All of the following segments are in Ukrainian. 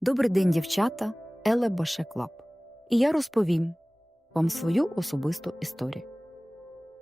Добрий день, дівчата, Еле Башеклап. І я розповім вам свою особисту історію.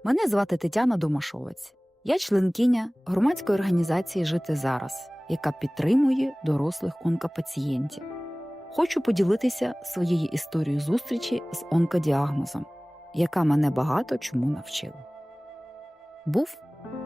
Мене звати Тетяна Домашовець. Я членкиня громадської організації Жити зараз, яка підтримує дорослих онкопацієнтів. Хочу поділитися своєю історією зустрічі з онкодіагнозом, яка мене багато чому навчила. Був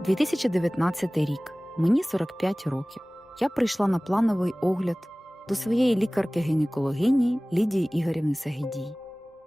2019 рік, мені 45 років. Я прийшла на плановий огляд до своєї лікарки-гінекологині Лідії Ігорівни Сагідій.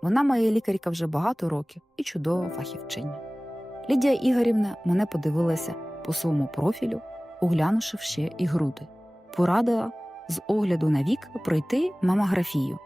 Вона моя лікарка вже багато років і чудова фахівчиня. Лідія Ігорівна мене подивилася по своєму профілю, оглянувши ще і груди. Порадила з огляду на вік пройти мамографію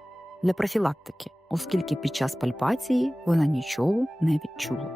для профілактики, оскільки під час пальпації вона нічого не відчула.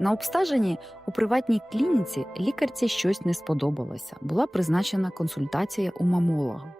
На обстеженні у приватній клініці лікарці щось не сподобалося. Була призначена консультація у мамолога.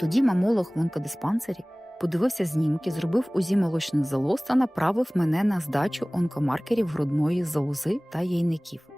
Тоді мамолог в онкодиспансері подивився знімки, зробив УЗІ молочних залоз та направив мене на здачу онкомаркерів грудної залози та яйників.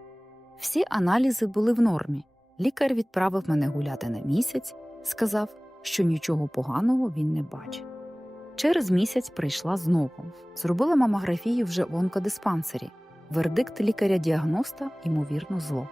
Всі аналізи були в нормі. Лікар відправив мене гуляти на місяць, сказав, що нічого поганого він не бачить. Через місяць прийшла знову. Зробила мамографію вже в онкодиспансері. Вердикт лікаря-діагноста ймовірно зло.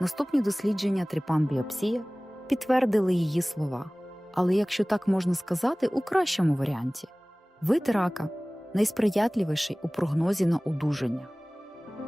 Наступні дослідження тріпан-біопсія підтвердили її слова. Але якщо так можна сказати, у кращому варіанті вид рака найсприятливіший у прогнозі на одужання.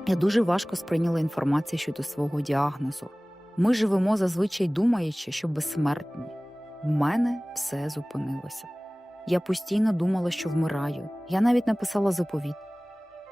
Я дуже важко сприйняла інформацію щодо свого діагнозу. Ми живемо зазвичай думаючи, що безсмертні. В мене все зупинилося. Я постійно думала, що вмираю. Я навіть написала заповіт.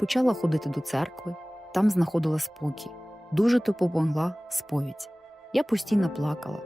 Почала ходити до церкви, там знаходила спокій. Дуже допомогла сповідь. Я постійно плакала.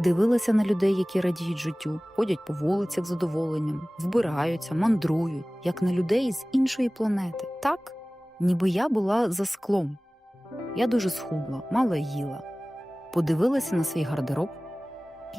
Дивилася на людей, які радіють життю, ходять по вулицях з задоволенням, вбираються, мандрують, як на людей з іншої планети. Так, ніби я була за склом. Я дуже схудла, мало їла. Подивилася на свій гардероб.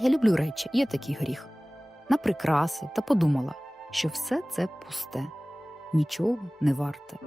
Я люблю речі, є такий гріх, на прикраси та подумала, що все це пусте, нічого не варте.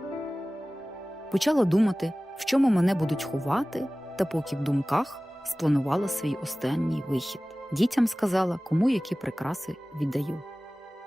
Почала думати, в чому мене будуть ховати, та поки в думках спланувала свій останній вихід. Дітям сказала, кому які прикраси віддаю.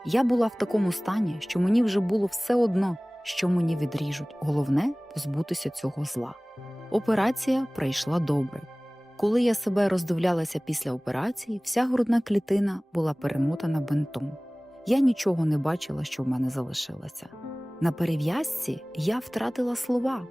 Я була в такому стані, що мені вже було все одно, що мені відріжуть. Головне позбутися цього зла. Операція пройшла добре. Коли я себе роздивлялася після операції, вся грудна клітина була перемотана бинтом. Я нічого не бачила, що в мене залишилося. На перев'язці я втратила слова.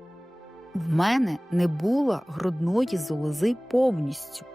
В мене не було грудної залози повністю.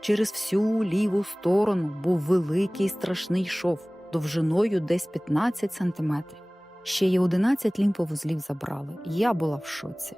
Через всю ліву сторону був великий страшний шов довжиною десь 15 сантиметрів. Ще й 11 лімфовузлів забрали, я була в шоці.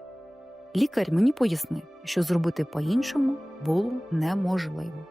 Лікар мені пояснив, що зробити по-іншому було неможливо.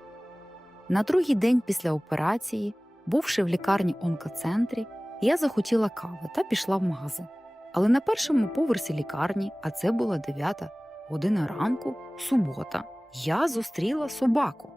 На другий день після операції, бувши в лікарні онкоцентрі, я захотіла кави та пішла в магазин. Але на першому поверсі лікарні, а це була 9 година ранку, субота, я зустріла собаку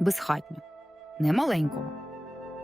безхатню, не маленького.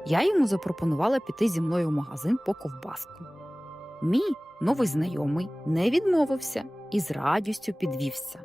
Я йому запропонувала піти зі мною в магазин по ковбаску. Мій новий знайомий не відмовився і з радістю підвівся.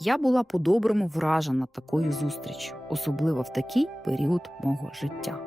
Я була по-доброму вражена такою зустрічю, особливо в такий період мого життя.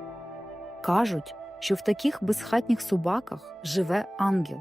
Кажуть, що в таких безхатніх собаках живе ангел,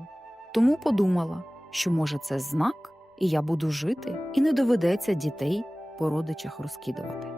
тому подумала, що може це знак, і я буду жити, і не доведеться дітей по родичах розкидувати.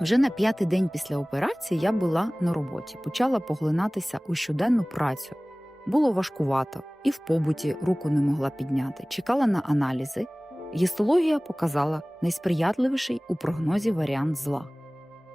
Вже на п'ятий день після операції я була на роботі, почала поглинатися у щоденну працю. Було важкувато, і в побуті руку не могла підняти, чекала на аналізи. Гістологія показала найсприятливіший у прогнозі варіант зла.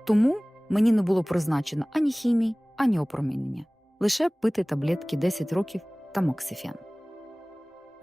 Тому мені не було призначено ані хімії, ані опромінення, лише пити таблетки 10 років та моксифен.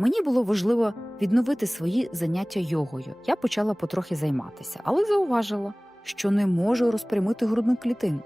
Мені було важливо відновити свої заняття йогою. Я почала потрохи займатися, але зауважила, що не можу розпрямити грудну клітину.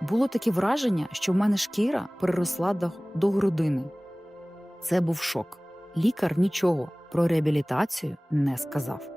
Було таке враження, що в мене шкіра переросла до, до грудини. Це був шок. Лікар нічого про реабілітацію не сказав.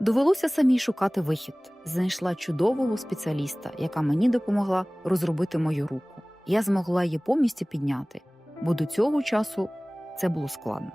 Довелося самій шукати вихід. Знайшла чудового спеціаліста, яка мені допомогла розробити мою руку. Я змогла її повністю підняти, бо до цього часу це було складно.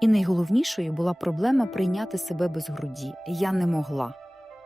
І найголовнішою була проблема прийняти себе без груді. Я не могла.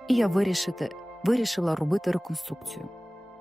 І я вирішити вирішила робити реконструкцію.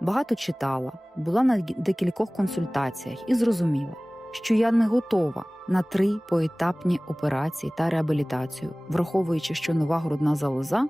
Багато читала, була на декількох консультаціях і зрозуміла, що я не готова на три поетапні операції та реабілітацію, враховуючи, що нова грудна залоза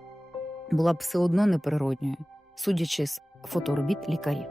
була б все одно неприродньою, судячи з фоторобіт лікарів.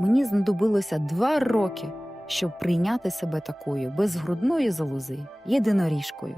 Мені знадобилося два роки, щоб прийняти себе такою без грудної залози, єдиноріжкою.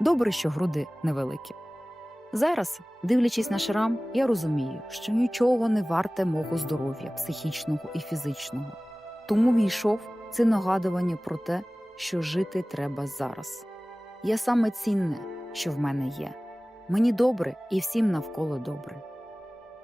Добре, що груди невеликі. Зараз, дивлячись на шрам, я розумію, що нічого не варте мого здоров'я, психічного і фізичного. Тому мій шов це нагадування про те, що жити треба зараз. Я саме цінне, що в мене є. Мені добре і всім навколо добре.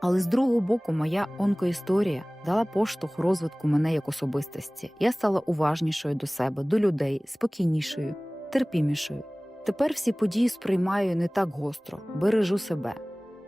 Але з другого боку, моя онкоісторія дала поштовх розвитку мене як особистості. Я стала уважнішою до себе, до людей, спокійнішою, терпімішою. Тепер всі події сприймаю не так гостро, бережу себе,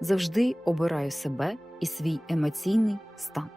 завжди обираю себе і свій емоційний стан.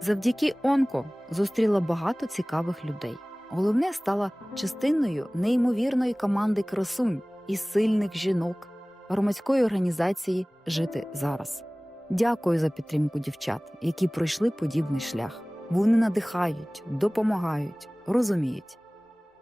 Завдяки онко зустріла багато цікавих людей. Головне стала частиною неймовірної команди красунь і сильних жінок громадської організації Жити зараз. Дякую за підтримку дівчат, які пройшли подібний шлях. Вони надихають, допомагають, розуміють.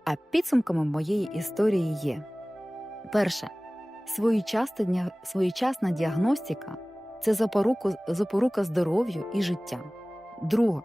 А підсумками моєї історії є перше своєчасна, своєчасна діагностика це запорука, запорука здоров'ю і життя. Друге,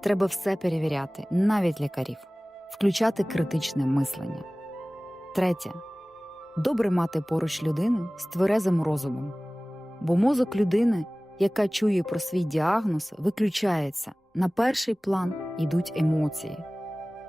треба все перевіряти, навіть лікарів, включати критичне мислення. Третє добре мати поруч людину з тверезим розумом, бо мозок людини, яка чує про свій діагноз, виключається. На перший план йдуть емоції.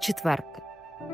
Четверте.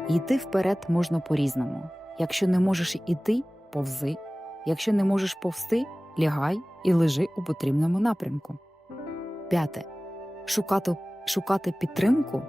Йти вперед можна по-різному. Якщо не можеш іти, повзи. Якщо не можеш повсти, лягай і лежи у потрібному напрямку. П'яте. Шукати, шукати підтримку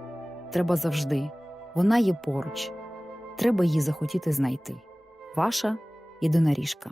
треба завжди. Вона є поруч. Треба її захотіти знайти. Ваша єдиноріжка.